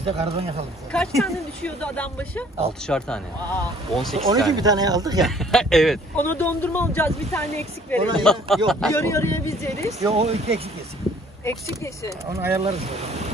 Biz de karadan yakaladık. Kaç tane düşüyordu adam başı? 6'şar tane. Aa, 18 Onun için tane. bir tane aldık ya. evet. ona dondurma alacağız bir tane eksik Ona verelim. ya- yok. Yarı yarıya biz yeriz. Yok o iki eksik yesin. Eksik yesin. Onu ayarlarız.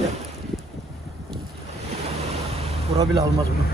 Ya. Bura bile almaz bunu.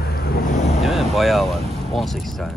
Değil mi? Bayağı var. 18 tane.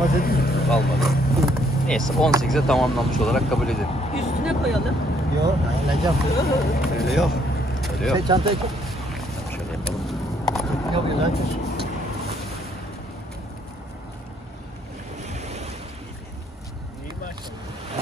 Almaz dedin mi? Almadı. Neyse 18'e tamamlanmış olarak kabul edelim. Üstüne koyalım. Yok ayarlayacağım. Öyle yok. Öyle yok. Sen çantayı tut. Şöyle yapalım. Yok lan.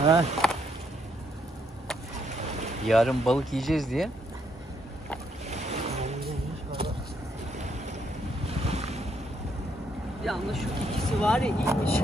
Ha, Yarın balık yiyeceğiz diye. Yalnız şu ikisi var ya iyiymiş.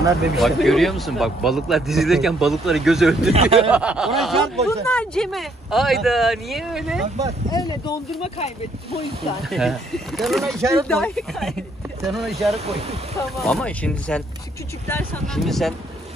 bunlar bebişler. Bak görüyor musun? Bak balıklar dizilirken balıkları göz öldürüyor. Ona işaret koy sen. Bunlar Cem'e. Hayda niye öyle? Bak bak. Öyle dondurma kaybettim o yüzden. Sen ona işaret koy. Sen ona işaret koy. Tamam. Ama şimdi sen Şu küçükler sana. şimdi sen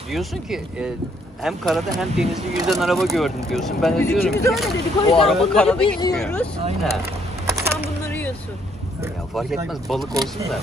diyorsun ki e, hem karada hem denizde yüzen araba gördüm diyorsun. Ben de Biz diyorum ki öyle dedik. O o yüzden araba bunları karada gitmiyor. biliyoruz. Aynen. Sen bunları yiyorsun. Ya fark etmez balık olsun da.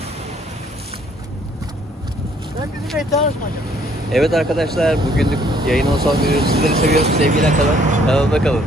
Ben bizim etti alışmayacağım. Evet arkadaşlar bugünlük yayını son veriyoruz. Sizleri seviyoruz. Sevgiyle kalın. Kanalda kalın.